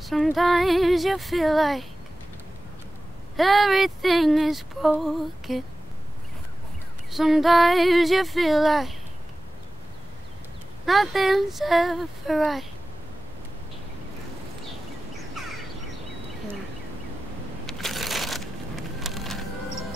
Sometimes you feel like everything is broken. Sometimes you feel like nothing's ever right.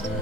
Doing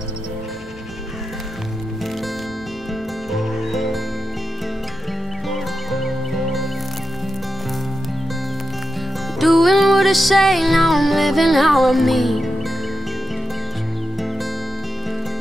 what I say, now I'm living how I mean.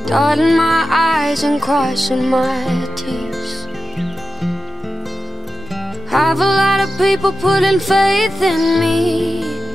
Dotting my I's and crossing my T's. Have a lot of people putting faith in me.